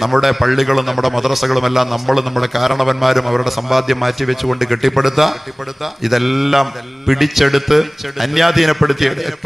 നമ്മുടെ പള്ളികളും നമ്മുടെ മദ്രസകളും എല്ലാം നമ്മൾ നമ്മുടെ കാരണവന്മാരും അവരുടെ സമ്പാദ്യം മാറ്റി വെച്ചുകൊണ്ട് കെട്ടിപ്പടുത്ത ഇതെല്ലാം പിടിച്ചെടുത്ത് അന്യാധീനപ്പെടുത്തി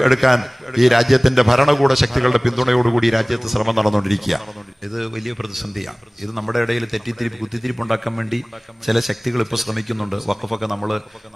എടുക്കാൻ ഈ രാജ്യത്തിന്റെ ഭരണകൂട ശക്തികളുടെ പിന്തുണയോടുകൂടി രാജ്യത്ത് ശ്രമം നടന്നുകൊണ്ടിരിക്കുക. ഇത് വലിയ പ്രതിസന്ധിയാണ് ഇത് നമ്മുടെ ഇടയിൽ തെറ്റിത്തിരിപ്പ് കുത്തിത്തിരിപ്പ് ഉണ്ടാക്കാൻ വേണ്ടി ചില ശക്തികൾ ഇപ്പോൾ ശ്രമിക്കുന്നുണ്ട്. വഖഫൊക്കെ നമ്മൾ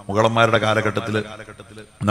മുഗളന്മാരുടെ കാലഘട്ടത്തിൽ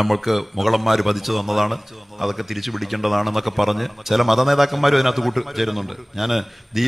നമ്മൾക്ക് മുഗളന്മാർ പതിച്ചു തന്നതാണ്. അതൊക്കെ തിരിച്ചു പിടിക്കേണ്ടതാണെന്നൊക്കെ പറഞ്ഞ് ചില മത നേതാക്കന്മാരും അതിനകത്ത് കൂട്ട് ചേരുന്നുണ്ട്. ഞാൻ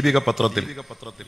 ദീപിക പത്രത്തിൽ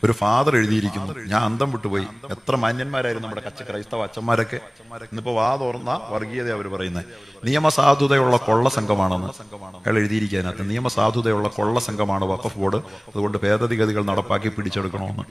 ഒരു ഫാദർ എഴുതിയിരിക്കുന്നു. ഞാൻ അന്തം വിട്ടുപോയി. എത്ര മാന്യന്മാരായിരുന്നു നമ്മുടെ കച്ച ക്രൈസ്തവ അച്ഛന്മാരൊക്കെ. ഇന്നിപ്പോ വാ തോർന്ന വർഗീയത അവർ പറയുന്നത്. നിയമസാധുതയുള്ള കൊള്ള സംഘമാണെന്ന് അയാൾ എഴുതിയിരിക്കുക നിയമസാധുതയുള്ള കൊള്ള സംഘമാണ് വഖഫ് ബോർഡ്. അതുകൊണ്ട് ഭേദഗതികൾ നടപ്പാക്കി പിടിച്ചെടുക്കണമെന്ന്.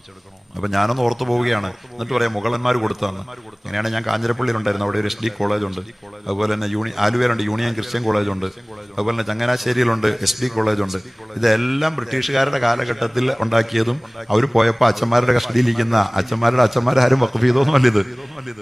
അപ്പൊ ഞാനൊന്ന് ഓർത്തു പോവുകയാണ്. എന്നിട്ട് പറയാം മുഗളന്മാർ കൊടുത്തതെന്ന് അങ്ങനെയാണ് ഞാൻ കാഞ്ഞിരപ്പള്ളിയിലുണ്ടായിരുന്നു അവിടെ ഒരു എസ് ഡി കോളേജ് ഉണ്ട്. അതുപോലെ തന്നെ യൂണി ആലുവയിലുണ്ട് യൂണിയൻ ക്രിസ്ത്യൻ കോളേജ് ഉണ്ട്. അതുപോലെ തന്നെ ചങ്ങനാശ്ശേരിയിലുണ്ട്. എസ് ഡി കോളേജ് ഉണ്ട്. ഇതെല്ലാം ബ്രിട്ടീഷുകാരുടെ കാലഘട്ടത്തിൽ ഉണ്ടാക്കിയതും അവർ പോയപ്പോൾ അച്ഛന്മാരുടെ കസ്റ്റഡിയിലിരിക്കുന്ന അച്ഛന്മാരുടെ അച്ഛന്മാരാരും വക്കഫ് ചെയ്തോന്നും ഇത്.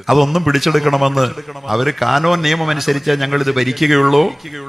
അതൊന്നും പിടിച്ചെടുക്കണമെന്ന് അവർ കാനോൻ നിയമം അനുസരിച്ച് ഞങ്ങൾ ഇത് ഭരിക്കുകയുള്ളൂ.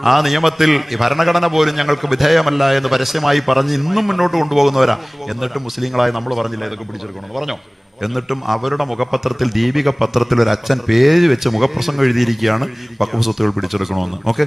ആ നിയമത്തിൽ ഭരണഘടന പോലും ഞങ്ങൾക്ക് വിധേയമല്ല എന്ന് പരസ്യമായി പറഞ്ഞ് ഇന്നും മുന്നോട്ട് കൊണ്ടുപോകുന്നവരാ. എന്നിട്ട് മുസ്ലിങ്ങളായി നമ്മൾ പറഞ്ഞില്ല ഇതൊക്കെ പിടിച്ചെടുക്കണമെന്ന്. പറഞ്ഞോ? എന്നിട്ടും അവരുടെ മുഖപത്രത്തിൽ ദീപിക പത്രത്തിൽ ഒരു അച്ഛൻ പേര് വെച്ച് മുഖപ്രസംഗം എഴുതിയിരിക്കുകയാണ്. വഖഫ് സ്വത്തുകൾ പിടിച്ചെടുക്കണമെന്ന്. ഓക്കെ?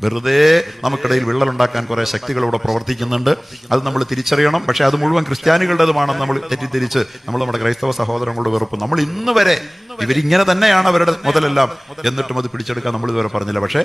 വെറുതെ നമുക്കിടയിൽ വിള്ളലുണ്ടാക്കാൻ കുറെ ശക്തികൾ ഇവിടെ പ്രവർത്തിക്കുന്നുണ്ട്. അത് നമ്മൾ തിരിച്ചറിയണം. പക്ഷെ അത് മുഴുവൻ ക്രിസ്ത്യാനികളുടേതുമാണെന്ന് നമ്മൾ തെറ്റിദ്ധരിച്ച് നമ്മൾ നമ്മുടെ ക്രൈസ്തവ സഹോദരങ്ങളുടെ വെറുപ്പ്. നമ്മൾ ഇന്ന് വരെ ഇവരിങ്ങനെ തന്നെയാണ് അവരുടെ മുതലെല്ലാം. എന്നിട്ടും അത് പിടിച്ചെടുക്കാൻ നമ്മൾ ഇതുവരെ പറഞ്ഞില്ല. പക്ഷേ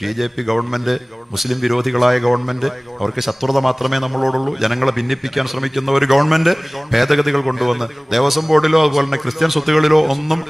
ബി ജെ പി ഗവൺമെന്റ് മുസ്ലിം വിരോധികളായ ഗവൺമെന്റ് അവർക്ക് ശത്രുത മാത്രമേ നമ്മളോടുള്ളൂ. ജനങ്ങളെ ഭിന്നിപ്പിക്കാൻ ശ്രമിക്കുന്ന ഒരു ഗവൺമെന്റ് ഭേദഗതികൾ കൊണ്ടുവന്ന് ദേവസ്വം ബോർഡിലോ അതുപോലെ തന്നെ ക്രിസ്ത്യൻ സ്വത്തുകളിലോ ഒന്നും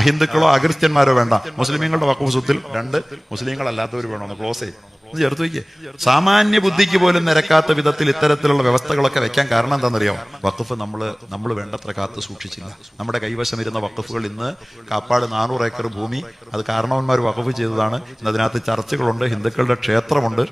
അഹിന്ദുക്കളോ അക്രിസ്ത്യന്മാരോ വേണ്ട. മുസ്ലിമീങ്ങളുടെ വക്കുഫ് സ്വത്തിൽ രണ്ട് മുസ്ലിങ്ങളല്ലാത്തവർ വേണമെന്ന് ക്ലോസ് ചെയ്യും. ചേർത്ത് വയ്ക്കേ. സാമാന്യ ബുദ്ധിക്ക് പോലും നിരക്കാത്ത വിധത്തിൽ ഇത്തരത്തിലുള്ള വ്യവസ്ഥകളൊക്കെ വെക്കാൻ കാരണം എന്താണെന്നറിയോ? വഖഫ് നമ്മൾ നമ്മൾ വേണ്ടത്ര കാത്തു സൂക്ഷിച്ചില്ല. നമ്മുടെ കൈവശം ഇരുന്ന വഖഫുകൾ ഇന്ന് കാപ്പാട് നാനൂറ് ഏക്കർ ഭൂമി അത് കാരണവന്മാർ വഖഫ് ചെയ്തതാണ്. അതിനകത്ത് ചർച്ചകളുണ്ട് ഹിന്ദുക്കളുടെ ക്ഷേത്രമുണ്ട്.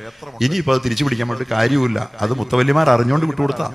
ഇനിയിപ്പോൾ അത് തിരിച്ചു പിടിക്കാൻ വേണ്ടി കാര്യവുമില്ല. അത് മുത്തവല്ലിമാർ അറിഞ്ഞുകൊണ്ട് വിട്ടുകൊടുത്താ.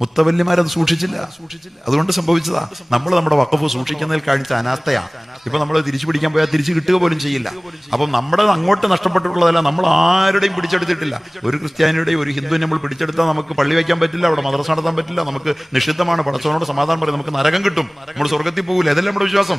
മുത്തവല്ലിമാരത് സൂക്ഷിച്ചില്ല. അതുകൊണ്ട് സംഭവിച്ചതാ. നമ്മൾ നമ്മുടെ വഖഫ് സൂക്ഷിക്കുന്നതിൽ കാണിച്ച അനാസ്ഥയാ. ഇപ്പൊ നമ്മൾ തിരിച്ചു പിടിക്കാൻ പോയാൽ തിരിച്ചു കിട്ടുക പോലും ചെയ്യില്ല. അപ്പം നമ്മുടെ അങ്ങോട്ട് നഷ്ടപ്പെട്ടിട്ടുള്ളതല്ല നമ്മൾ ആരുടെയും പിടിച്ചെടുത്തിട്ടില്ല. ഒരു ക്രിസ്ത്യാനിയുടെയും ഒരു ഹിന്ദുവിനെ നമ്മൾ പിടിച്ചെടുത്താൽ നമുക്ക് പള്ളി വയ്ക്കാൻ പറ്റില്ല അവിടെ മദ്രസ നടത്താൻ പറ്റില്ല നമുക്ക് നിഷിദ്ധമാണ്. പടച്ചവനോട് സമാധാനം പറയും നമുക്ക് നരകം കിട്ടും. നമ്മൾ സ്വർഗത്തിൽ പോകില്ല ഇതല്ലേ നമ്മുടെ വിശ്വാസം?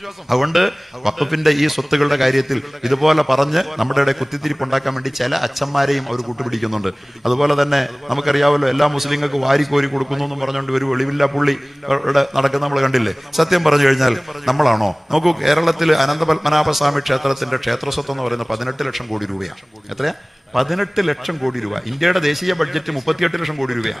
അതുകൊണ്ട് വകുപ്പിന്റെ ഈ സ്വത്തുകളുടെ കാര്യത്തിൽ ഇതുപോലെ പറഞ്ഞ് നമ്മുടെ ഇടയിൽ കുത്തിത്തിരിപ്പ് ഉണ്ടാക്കാൻ വേണ്ടി ചില അച്ഛന്മാരെയും അവർ കൂട്ടുപിടിക്കുന്നുണ്ട്. അതുപോലെ തന്നെ നമുക്കറിയാമല്ലോ എല്ലാ മുസ്ലിങ്ങൾക്ക് വാരിക്കോരി കൊടുക്കുന്നു എന്ന് പറഞ്ഞുകൊണ്ട് ഒരു ഒളിവില്ല പുള്ളി ഇവിടെ നടക്കുന്ന നമ്മൾ കണ്ടില്ലേ? സത്യം പറഞ്ഞു കഴിഞ്ഞാൽ നമ്മളാണോ? നോക്കൂ കേരളത്തിൽ അനന്തപത്മനാഭസ്വാമി ക്ഷേത്രത്തിന്റെ ക്ഷേത്രസ്വത്ത് എന്ന് പറയുന്നത് പതിനെട്ട് ലക്ഷം കോടി രൂപയാണ്. എത്രയാ? പതിനെട്ട് ലക്ഷം കോടി രൂപ. ഇന്ത്യയുടെ ദേശീയ ബഡ്ജറ്റ് മുപ്പത്തിയെട്ട് ലക്ഷം കോടി രൂപയാണ്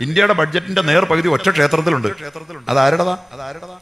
ഇന്ത്യയുടെ ബഡ്ജറ്റിന്റെ നേർ പകുതി ഒറ്റ ക്ഷേത്രത്തിലുണ്ട്. അത് ആരുടേതാ?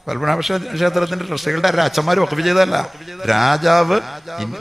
പത്മനാഭ ക്ഷേ- ക്ഷേത്രത്തിന്റെ ട്രസ്റ്റികളുടെ ആരുടെ? അച്ഛന്മാർ വക്കഫ് ചെയ്തതല്ല രാജാവ്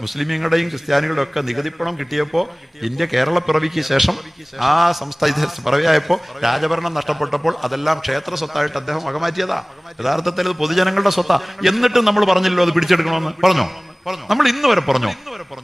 മുസ്ലിമീങ്ങളുടെയും ക്രിസ്ത്യാനികളുടെയും ഒക്കെ നികുതിപ്പണം കിട്ടിയപ്പോ ഇന്ത്യ കേരള പിറവിക്ക് ശേഷം ആ സംസ്ഥാന പിറവിയായപ്പോ രാജഭരണം നഷ്ടപ്പെട്ടപ്പോൾ അതെല്ലാം ക്ഷേത്ര സ്വത്തായിട്ട് അദ്ദേഹം വകമാറ്റിയതാ. യഥാർത്ഥത്തിൽ അത് പൊതുജനങ്ങളുടെ സ്വത്താ. എന്നിട്ടും നമ്മൾ പറഞ്ഞില്ലോ അത് പിടിച്ചെടുക്കണമെന്ന്. പറഞ്ഞോ? നമ്മൾ ഇന്ന് വരെ പറഞ്ഞു?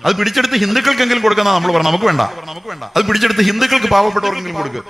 അത് പിടിച്ചെടുത്ത് ഹിന്ദുക്കൾക്കെങ്കിലും കൊടുക്കുന്ന നമ്മൾ പറഞ്ഞു നമുക്ക് വേണ്ട. അത് പിടിച്ചെടുത്ത് ഹിന്ദുക്കൾക്ക് പാവപ്പെട്ടവർക്കെങ്കിലും കൊടുക്കുക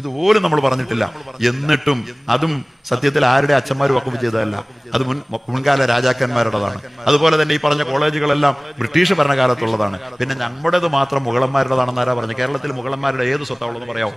ഇതുപോലും നമ്മൾ പറഞ്ഞിട്ടില്ല. എന്നിട്ടും അതും സത്യത്തിൽ ആരുടെ അച്ഛന്മാർ വക്കഫ് ചെയ്തതല്ല. അത് മുൻ മുൻകാല രാജാക്കന്മാരുടേതാണ്. അതുപോലെ തന്നെ ഈ പറഞ്ഞ കോളേജുകളെല്ലാം ബ്രിട്ടീഷ് ഭരണകാലത്തുള്ളതാണ്. പിന്നെ നമ്മുടേത് മാത്രം മുഗളന്മാരുടേതാണെന്ന് ആരാ പറഞ്ഞു കേരളത്തിൽ മുഗളന്മാരുടെ ഏത് സ്വത്താവുള്ളതെന്ന് പറയാമോ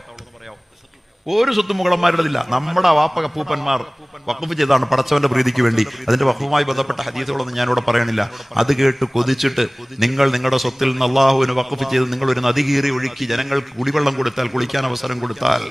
ഒരു സ്വത്തും മുഗളന്മാരുടേതില്ല. നമ്മുടെ വാപ്പക കപ്പൂപ്പന്മാർ വഖഫ് ചെയ്താണ് പടച്ചവന്റെ പ്രീതിക്ക് വേണ്ടി. അതിന്റെ വഖഫുമായി ബന്ധപ്പെട്ട ഹദീസുകളൊന്നും ഞാനിവിടെ പറയണില്ല. അത് കേട്ട് കൊതിച്ചിട്ട് നിങ്ങൾ നിങ്ങളുടെ സ്വത്തിൽ നിന്ന് അള്ളാഹുവിന് വഖഫ് ചെയ്ത് നിങ്ങൾ ഒരു നദി കീറി ഒഴുക്കി ജനങ്ങൾക്ക് കുടിവെള്ളം കൊടുത്താൽ കുളിക്കാൻ അവസരം കൊടുത്താൽ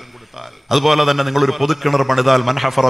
അതുപോലെ തന്നെ നിങ്ങൾ ഒരു പൊതുക്കിണർ പണിതാൽ മൻഹഫറ.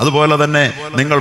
അതുപോലെ തന്നെ നിങ്ങൾ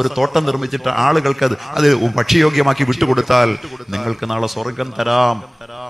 ഒരു തോട്ടം നിർമ്മിച്ചിട്ട് ആളുകൾക്ക് അത് അത് ഭക്ഷ്യയോഗ്യമാക്കി വിട്ടുകൊടുത്താൽ നിങ്ങൾക്ക് നാളെ സ്വർഗം തരാം.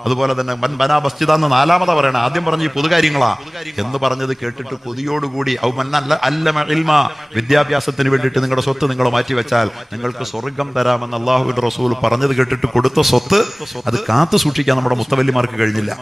അതുപോലെ തന്നെ മൻ ബനാ ബസ്ജിദ എന്ന് നാലാമതാ പറയണ. ആദ്യം പറഞ്ഞ ഈ പൊതുകാര്യങ്ങളാ. എന്ന് പറഞ്ഞത് കേട്ടിട്ട് കൊതിയോടുകൂടി ഔ മന്നല്ല അല്ല ഇൽമ. വിദ്യാഭ്യാസത്തിന് വേണ്ടിയിട്ട് നിങ്ങളുടെ സ്വത്ത് നിങ്ങൾ മാറ്റി വെച്ചാൽ നിങ്ങൾക്ക് സ്വർഗം തരാമെന്ന് അള്ളാഹുവിന്റെ റസൂൽ പറഞ്ഞത് കേട്ടിട്ട് കൊടുത്ത സ്വത്ത് അത് കാത്തു സൂക്ഷിക്കാൻ നമ്മുടെ മുത്തവല്ലിമാർക്ക് കഴിഞ്ഞില്ല.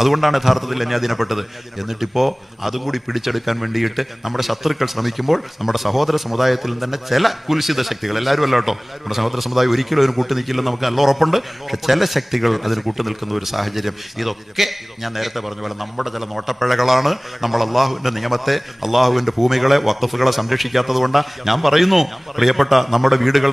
അതുകൊണ്ടാണ് യഥാർത്ഥത്തിൽ അന്യാധീനപ്പെട്ടത്. എന്നിട്ടിപ്പോ അതും കൂടി പിടിച്ചെടുക്കാൻ വേണ്ടിയിട്ട് നമ്മുടെ ശത്രുക്കൾ ശ്രമിക്കുമ്പോൾ നമ്മുടെ സഹോദര സമുദായത്തിൽ തന്നെ ചില കുൽസിത ശക്തികൾ എല്ലാവരും അല്ല കേട്ടോ. നമ്മുടെ സഹോദര സമുദായം ഒരിക്കലും അതിന് കൂട്ടു നിൽക്കില്ലെന്ന് നമുക്ക് നല്ല ഉറപ്പുണ്ട്. പക്ഷെ ചില ശക്തികൾ അതിന് കൂട്ടു നിൽക്കുന്ന ഒരു സാഹചര്യം. ഇതൊക്കെ ഞാൻ നേരത്തെ പറഞ്ഞ പോലെ നമ്മുടെ ചില നോട്ടപ്പിഴകളാണ്. നമ്മൾ അള്ളാഹുവിന്റെ നിയമത്തെ അള്ളാഹുവിന്റെ ഭൂമികളെ വക്കഫുകളെ സംരക്ഷിക്കാത്തത് കൊണ്ടാണ് ഞാൻ പറയുന്നു. പ്രിയപ്പെട്ട നമ്മുടെ വീടുകൾ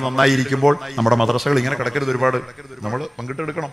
നന്നായിരിക്കുമ്പോൾ നമ്മുടെ മദ്രസകൾ ഇങ്ങനെ കിടക്കരുത് ഒരുപാട്. നമ്മൾ പങ്കിട്ടെടുക്കണം.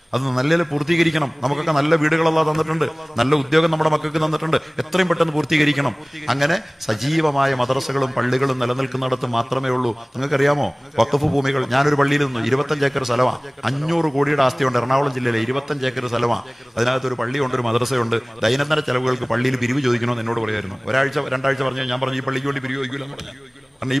അത് നല്ല പൂർത്തീകരിക്കണം. നമുക്കൊക്കെ നല്ല വീടുകളെല്ലാം തന്നിട്ടുണ്ട്. നല്ല ഉദ്യോഗം നമ്മുടെ മക്കൾക്ക് തന്നിട്ടുണ്ട്. എത്രയും പെട്ടെന്ന് പൂർത്തീകരിക്കണം. അങ്ങനെ സജീവമായ മദ്രസകളും പള്ളികളും നിലനിൽക്കുന്നിടത്ത് മാത്രമേ ഉള്ളൂ. നിങ്ങൾക്കറിയാമോ? വക്കഫ് ഭൂമികൾ ഞാനൊരു പള്ളിയിൽ നിന്നു. ഇരുപത്തഞ്ച് ഏക്കർ സ്ഥലമാണ് അഞ്ഞൂറ് കോടിയുടെ ആസ്തിയുണ്ട് എറണാകുളം ജില്ലയിലെ. ഇരുപത്തഞ്ച് ഏക്കർ സ്ഥലമാണ് അതിനകത്ത് ഒരു പള്ളിയുണ്ട് ഒരു മദ്രസയുണ്ട്. ദൈനംദിന ചെലവുകൾക്ക് പള്ളിയിൽ പിരിവ് ചോദിക്കണമെന്ന് എന്നോട് പറയായിരുന്നു. ഒരാഴ്ച രണ്ടാഴ്ച പറഞ്ഞു ഞാൻ പറഞ്ഞു ഈ പള്ളിക്ക് വേണ്ടി പിരിവ് ചോദിക്കില്ല എന്ന് പറഞ്ഞു. കാരണം ഈ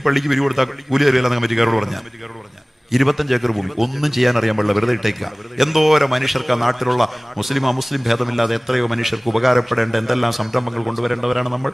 പള്ളിക്ക് പിരിവ് കൊടുത്താൽ കൂലി തരില്ല കമ്മിറ്റിക്കാരോട് പറഞ്ഞാൽ ഇരുപത്തഞ്ച് ഏക്കർ ഭൂമി. ഒന്നും ചെയ്യാൻ അറിയാൻ പാടില്ല വെറുതെ ഇട്ടേക്കുക. എന്തോരം മനുഷ്യർക്ക് ആ നാട്ടിലുള്ള മുസ്ലിം അമുസ്ലിം ഭേദമില്ലാതെ എത്രയോ മനുഷ്യർക്ക് ഉപകാരപ്പെടേണ്ട എന്തെല്ലാം സംരംഭങ്ങൾ കൊണ്ടുവരേണ്ടവരാണ് നമ്മൾ.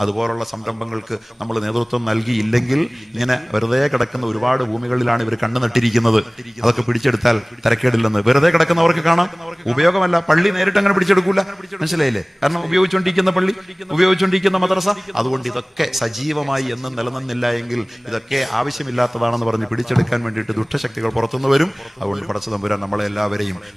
അതുപോലുള്ള സംരംഭങ്ങൾക്ക് നമ്മൾ നേതൃത്വം നൽകിയില്ലെങ്കിൽ ഇങ്ങനെ വെറുതെ കിടക്കുന്ന ഒരുപാട് ഭൂമികളിലാണ് ഇവർ കണ്ണു നട്ടിരിക്കുന്നത്. അതൊക്കെ പിടിച്ചെടുത്താൽ തരക്കേടില്ലെന്ന്. വെറുതെ കിടക്കുന്നവർക്ക് കാണാം. ഉപയോഗമല്ല പള്ളി നേരിട്ട് അങ്ങനെ പിടിച്ചെടുക്കൂല. മനസ്സിലായില്ലേ? കാരണം ഉപയോഗിച്ചുകൊണ്ടിരിക്കുന്ന പള്ളി ഉപയോഗിച്ചുകൊണ്ടിരിക്കുന്ന മദ്രസ. അതുകൊണ്ട് ഇതൊക്കെ സജീവമായി എന്നും നിലനിന്നില്ല എങ്കിൽ ഇതൊക്കെ ആവശ്യമില്ലാത്തതാണെന്ന് പറഞ്ഞ് പിടിച്ചെടുക്കാൻ വേണ്ടിയിട്ട് ദുഷ്ടശക്തികൾ പുറത്തുനിന്ന് വരും. അതുകൊണ്ട് പടച്ച തമ്പുരാൻ നമ്മളെ എല്ലാവരെയും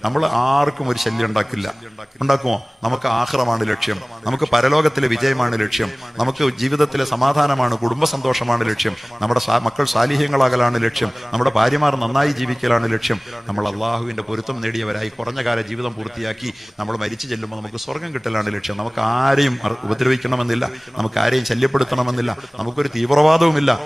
നമ്മൾ ആർക്കും ഒരു ശല്യം ഉണ്ടാക്കില്ല. ഉണ്ടാക്കുമോ? നമുക്ക് ആഹ്റമാണ് ലക്ഷ്യം. നമുക്ക് പരലോകത്തിലെ വിജയമാണ് ലക്ഷ്യം. നമുക്ക് ജീവിതത്തിലെ സമാധാനമാണ് കുടുംബ സന്തോഷമാണ് ലക്ഷ്യം. നമ്മുടെ മക്കൾ സാലിഹ്യങ്ങളാകലാണ് ലക്ഷ്യം. നമ്മുടെ ഭാര്യമാർ നന്നായി ജീവിക്കലാണ് ലക്ഷ്യം. നമ്മൾ അള്ളാഹുവിന്റെ പൊരുത്തം നേടിയവരായി കുറഞ്ഞ കാല ജീവിതം പൂർത്തിയാക്കി നമ്മൾ മരിച്ചു ചെല്ലുമ്പോൾ നമുക്ക് സ്വർഗം കിട്ടലാണ് ലക്ഷ്യം. നമുക്ക് ആരെയും ഉപദ്രവിക്കണമെന്നില്ല. നമുക്ക് ആരെയും ശല്യപ്പെടുത്തണമെന്നില്ല. നമുക്കൊരു തീവ്രവാദവുമില്ല.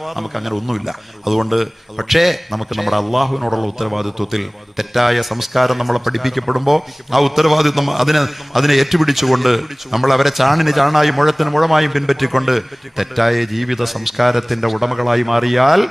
നമുക്ക് അങ്ങനെ ഒന്നുമില്ല. അതുകൊണ്ട് പക്ഷേ നമുക്ക് നമ്മുടെ അള്ളാഹുവിനോടുള്ള ഉത്തരവാദിത്വത്തിൽ തെറ്റായ സംസ്കാരം നമ്മളെ പഠിപ്പിക്കപ്പെടുമ്പോൾ ആ ഉത്തരവാദിത്വം അതിനെ അതിനെ ഏറ്റുപിടിച്ചുകൊണ്ട് നമ്മൾ അവരെ ചാണിന് ചാണായും മുഴത്തിന് മുഴമായും പിൻപറ്റിക്കൊണ്ട് തെറ്റായ ജീവിത സംസ്കാരത്തിന്റെ ഉടമകളായി മാറിയാൽ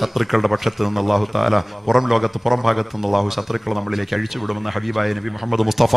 ശത്രുക്കളുടെ പക്ഷത്ത് നിന്ന് അള്ളാഹു താല പുറം ലോകത്ത് പുറം ഭാഗത്ത് നിന്ന് അള്ളാഹു ശത്രുക്കളെ നമ്മളിലേക്ക് അഴിച്ചുവിടുമെന്ന് ഹബീബായ നബി മുഹമ്മദ് മുസ്തഫ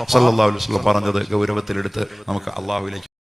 വസല്ലം പറഞ്ഞത് ഗൗരവത്തിലെടുത്ത് നമുക്ക് അള്ളാഹുവിലേക്ക്